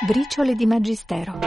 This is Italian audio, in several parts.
Briciole di Magistero.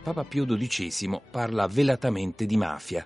Papa Pio XII parla velatamente di mafia.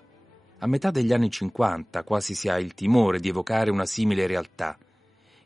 A metà degli anni 50 quasi si ha il timore di evocare una simile realtà.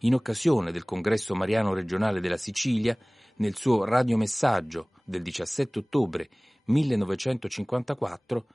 In occasione del congresso mariano regionale della Sicilia, nel suo radiomessaggio del 17 ottobre 1954,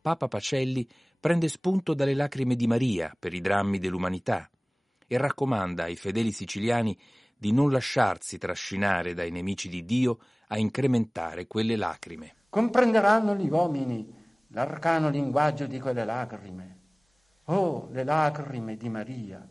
Papa Pacelli prende spunto dalle lacrime di Maria per i drammi dell'umanità e raccomanda ai fedeli siciliani di non lasciarsi trascinare dai nemici di Dio a incrementare quelle lacrime. Comprenderanno gli uomini l'arcano linguaggio di quelle lacrime. Oh, le lacrime di Maria!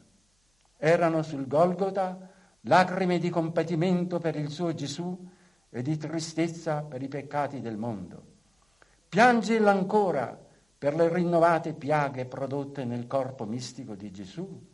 Erano sul Golgota lacrime di compatimento per il suo Gesù e di tristezza per i peccati del mondo. Piangella ancora per le rinnovate piaghe prodotte nel corpo mistico di Gesù?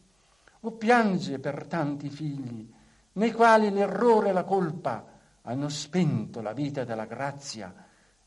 O piange per tanti figli nei quali l'errore e la colpa hanno spento la vita della grazia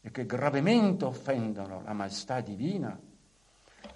e che gravemente offendono la maestà divina?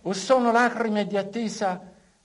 O sono lacrime di attesa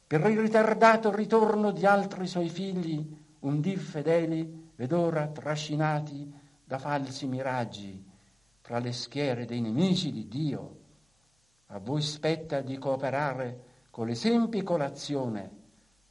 per il ritardato ritorno di altri suoi figli, un dì fedeli ed ora trascinati da falsi miraggi fra le schiere dei nemici di Dio? A voi spetta di cooperare con l'esempio e con l'azione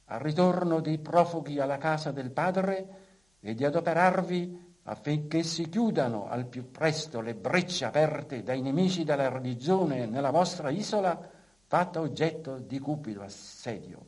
al ritorno dei profughi alla casa del Padre e di adoperarvi affinché si chiudano al più presto le brecce aperte dai nemici della religione nella vostra isola fatta oggetto di cupido assedio.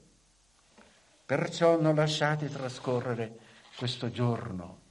Perciò non lasciate trascorrere questo giorno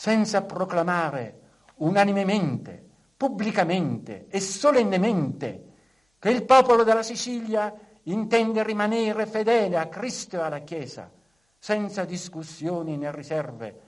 senza proclamare unanimemente, pubblicamente e solennemente che il popolo della Sicilia intende rimanere fedele a Cristo e alla Chiesa, senza discussioni né riserve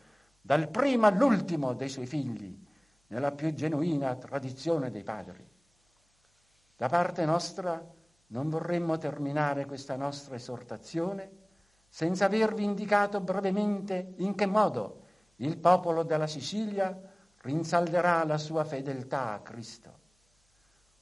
dal primo all'ultimo dei suoi figli, nella più genuina tradizione dei padri. Da parte nostra non vorremmo terminare questa nostra esortazione senza avervi indicato brevemente in che modo il popolo della Sicilia rinsalderà la sua fedeltà a Cristo.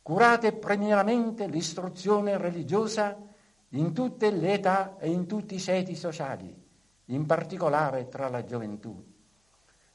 Curate premieramente l'istruzione religiosa in tutte le età e in tutti i ceti sociali, in particolare tra la gioventù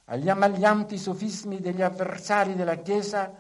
agli ammaglianti sofismi degli avversari della Chiesa,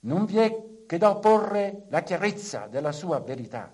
non vi è che da opporre la chiarezza della sua verità.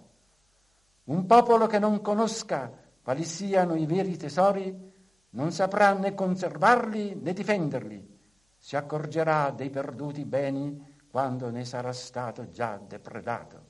Un popolo che non conosca quali siano i veri tesori non saprà né conservarli né difenderli, si accorgerà dei perduti beni quando ne sarà stato già depredato.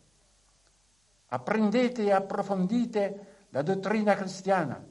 Apprendete e approfondite la dottrina cristiana,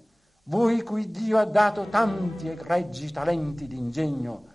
voi cui Dio ha dato tanti egregi talenti d'ingegno,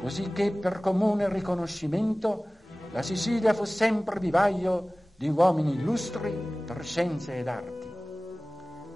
così che per comune riconoscimento la Sicilia fu sempre vivaio di uomini illustri per scienze ed arti.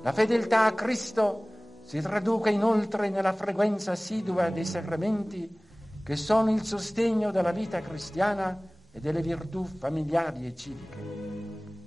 La fedeltà a Cristo si traduca inoltre nella frequenza assidua dei sacramenti che sono il sostegno della vita cristiana e delle virtù familiari e civiche.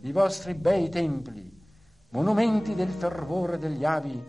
I vostri bei templi, monumenti del fervore degli avi,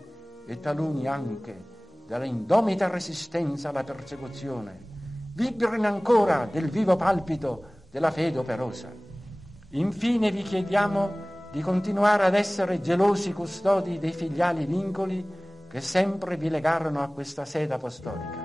e taluni anche della indomita resistenza alla persecuzione, vibrino ancora del vivo palpito della fede operosa. Infine vi chiediamo di continuare ad essere gelosi custodi dei filiali vincoli che sempre vi legarono a questa sede apostolica.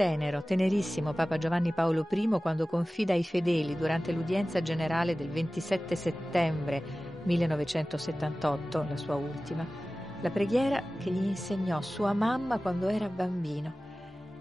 Tenero, tenerissimo Papa Giovanni Paolo I quando confida ai fedeli durante l'udienza generale del 27 settembre 1978, la sua ultima, la preghiera che gli insegnò sua mamma quando era bambino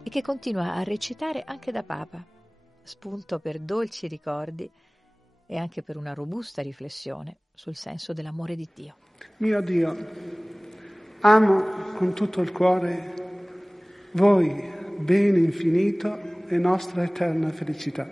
e che continua a recitare anche da Papa, spunto per dolci ricordi e anche per una robusta riflessione sul senso dell'amore di Dio. Mio Dio, amo con tutto il cuore voi, bene infinito e nostra eterna felicità.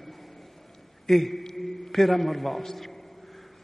E, per amor vostro,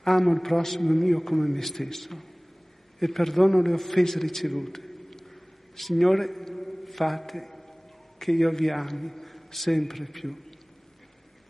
amo il prossimo mio come me stesso e perdono le offese ricevute. Signore, fate che io vi ami sempre più.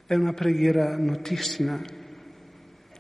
È una preghiera notissima,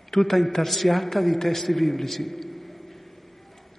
tutta intarsiata di testi biblici.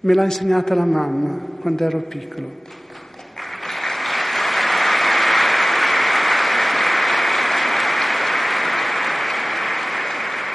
Me l'ha insegnata la mamma quando ero piccolo.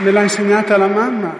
Me l'ha insegnata la mamma,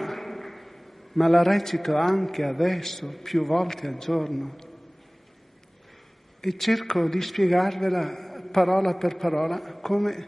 ma la recito anche adesso, più volte al giorno. E cerco di spiegarvela parola per parola come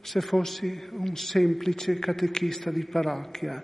se fossi un semplice catechista di parrocchia.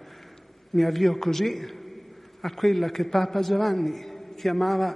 Mi avvio così a quella che Papa Giovanni chiamava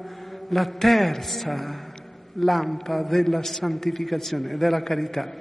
la terza lampa della santificazione, della carità.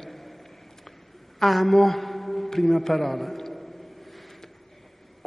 Amo, prima parola,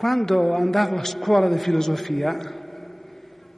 quando andavo a scuola di filosofia,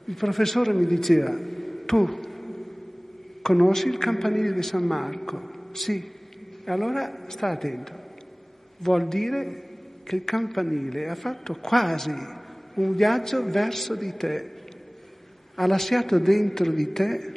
il professore mi diceva, tu conosci il campanile di San Marco? Sì. Allora sta attento. Vuol dire che il campanile ha fatto quasi un viaggio verso di te, ha lasciato dentro di te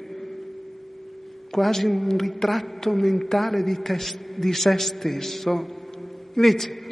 quasi un ritratto mentale di, te, di se stesso. Invece,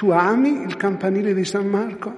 tu ami il campanile di San Marco?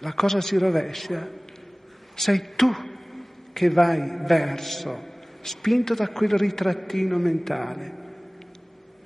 La cosa si rovescia. Sei tu che vai verso, spinto da quel ritrattino mentale.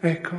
Ecco,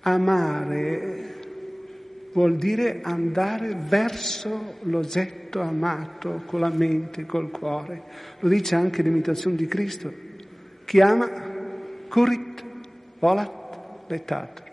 amare vuol dire andare verso l'oggetto amato con la mente, col cuore. Lo dice anche l'imitazione di Cristo. Chi ama, curit, volat, letato.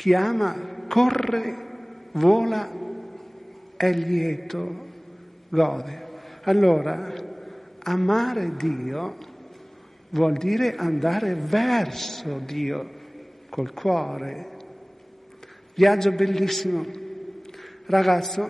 Chi ama corre, vola, è lieto, gode. Allora, amare Dio vuol dire andare verso Dio col cuore. Viaggio bellissimo. Ragazzo,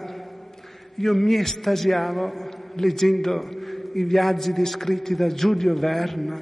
io mi estasiavo leggendo i viaggi descritti da Giulio Verna,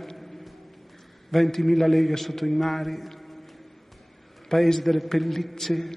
20.000 leghe sotto i mari, paese delle pellicce,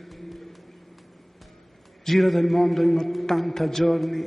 giro del mondo in 80 giorni,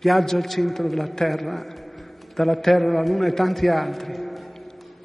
viaggio al centro della Terra, dalla Terra alla Luna e tanti altri.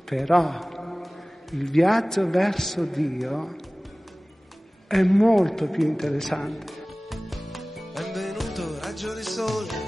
Però il viaggio verso Dio è molto più interessante. Benvenuto raggio di sole.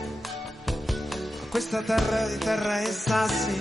A questa terra di terra e sassi,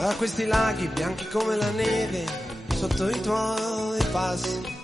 a questi laghi bianchi come la neve sotto i tuoi passi.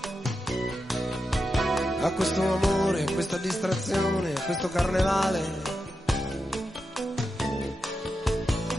A questo amore, questa distrazione, questo carnevale.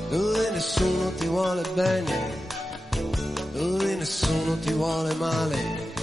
Dove nessuno ti vuole bene, dove nessuno ti vuole male.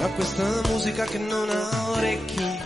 A questa musica che non ha orecchi,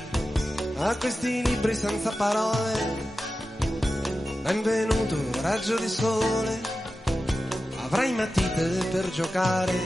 a questi libri senza parole. Benvenuto, raggio di sole Avrai matite per giocare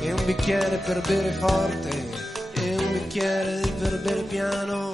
e un bicchiere per bere forte e un bicchiere per bere piano.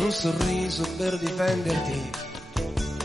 Un sorriso per difenderti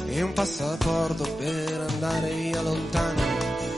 e un passaporto per andare via lontano.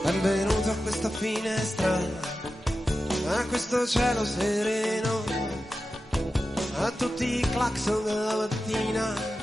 Benvenuto a questa finestra, a questo cielo sereno, a tutti i clacson della mattina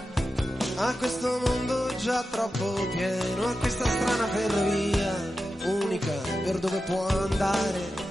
a questo mondo già troppo pieno, a questa strana ferrovia unica per dove può andare.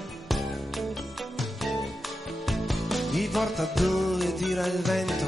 Ti porta dove tira il vento,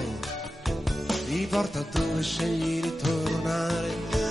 ti porta dove scegli di tornare.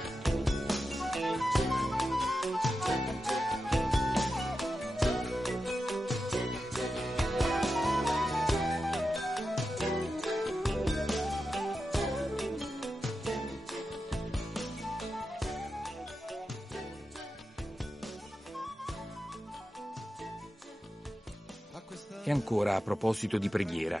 E ancora a proposito di preghiera.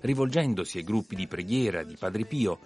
Rivolgendosi ai gruppi di preghiera di Padre Pio,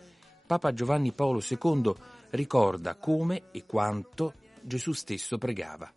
Papa Giovanni Paolo II ricorda come e quanto Gesù stesso pregava.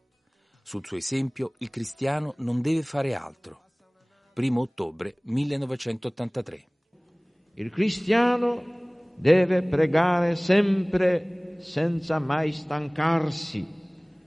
Sul suo esempio il cristiano non deve fare altro. 1 ottobre 1983. Il cristiano deve pregare sempre senza mai stancarsi,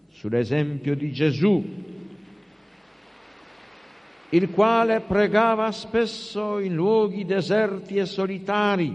sull'esempio di Gesù, il quale pregava spesso in luoghi deserti e solitari,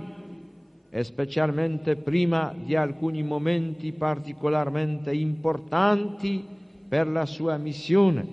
e specialmente prima di alcuni momenti particolarmente importanti per la sua missione,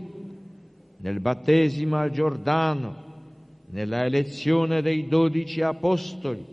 nel battesimo al Giordano, nella elezione dei dodici apostoli,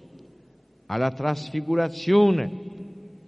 alla trasfigurazione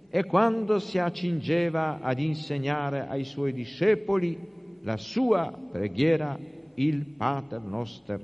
e quando si accingeva ad insegnare ai suoi discepoli la sua preghiera, il Pater Noster.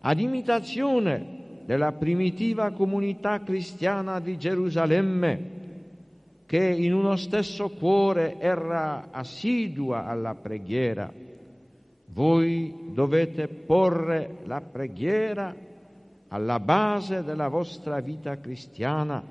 Ad imitazione della primitiva comunità cristiana di Gerusalemme, che in uno stesso cuore era assidua alla preghiera. Voi dovete porre la preghiera alla base della vostra vita cristiana,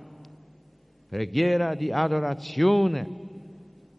preghiera di adorazione,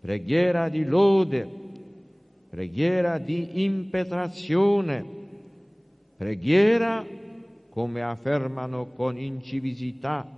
preghiera di lode, preghiera di impetrazione, preghiera come affermano con incisività,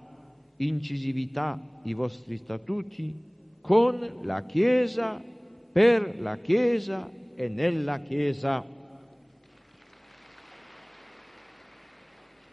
incisività i vostri statuti, con la Chiesa, per la Chiesa e nella Chiesa.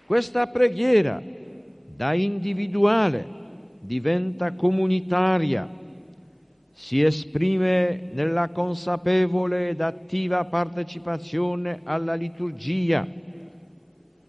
Questa preghiera da individuale diventa comunitaria, si esprime nella consapevole ed attiva partecipazione alla liturgia,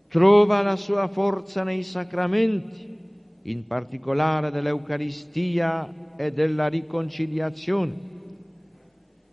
trova la sua forza nei sacramenti, in particolare dell'Eucaristia e della riconciliazione.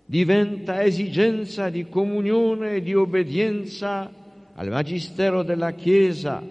Diventa esigenza di comunione e di obbedienza al Magistero della Chiesa,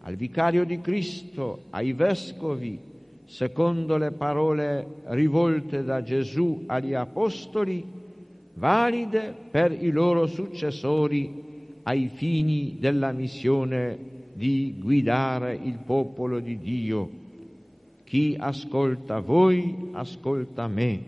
al Vicario di Cristo, ai Vescovi, secondo le parole rivolte da Gesù agli Apostoli, valide per i loro successori ai fini della missione di guidare il popolo di Dio. Chi ascolta voi, ascolta me.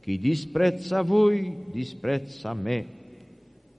Chi disprezza voi, disprezza me.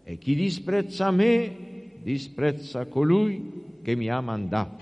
E chi disprezza me, disprezza colui che mi ha mandato.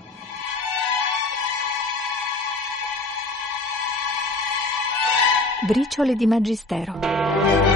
Briciole di Magistero.